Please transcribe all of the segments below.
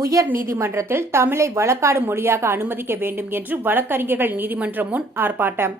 உயர் நீதிமன்றத்தில் தமிழை வழக்காடு மொழியாக அனுமதிக்க வேண்டும் என்று வழக்கறிஞர்கள் நீதிமன்றம் முன் ஆர்ப்பாட்டம்.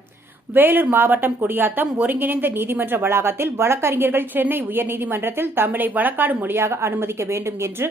வேலூர் மாவட்டம் குடியாத்தம் ஒருங்கிணைந்த நீதிமன்ற வளாகத்தில் வழக்கறிஞர்கள் சென்னை உயர்நீதிமன்றத்தில் தமிழை வழக்காடு மொழியாக அனுமதிக்க வேண்டும் என்று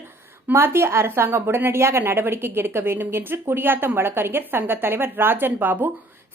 மத்திய அரசாங்கம் உடனடியாக நடவடிக்கை எடுக்க வேண்டும் என்று குடியாத்தம் வழக்கறிஞர் சங்க தலைவர் ராஜன் பாபு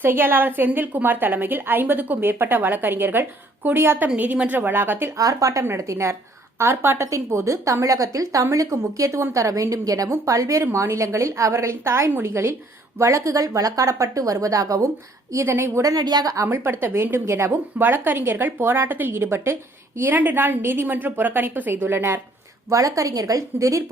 செயலாளர் செந்தில்குமார் தலைமையில் ஐம்பதுக்கும் மேற்பட்ட வழக்கறிஞர்கள் குடியாத்தம் நீதிமன்ற வளாகத்தில் ஆர்ப்பாட்டம் நடத்தினர். ஆர்ப்பாட்டத்தின் போது தமிழகத்தில் தமிழுக்கு முக்கியத்துவம் தர வேண்டும் எனவும் பல்வேறு மாநிலங்களில் அவர்களின் தாய்மொழிகளில் வழக்குகள் வழக்காடப்பட்டு வருவதாகவும் இதனை உடனடியாக அமல்படுத்த வேண்டும் எனவும் வழக்கறிஞர்கள் போராட்டத்தில் ஈடுபட்டு இரண்டு நாள் நீதிமன்றம் புறக்கணிப்பு செய்துள்ளனர். வழக்கறிஞர்கள் திடீர்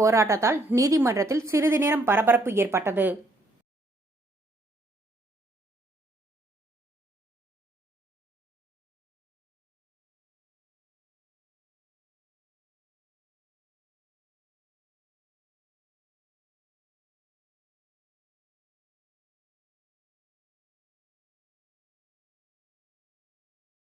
போராட்டத்தால் நீதிமன்றத்தில் சிறிது நேரம் பரபரப்பு ஏற்பட்டது.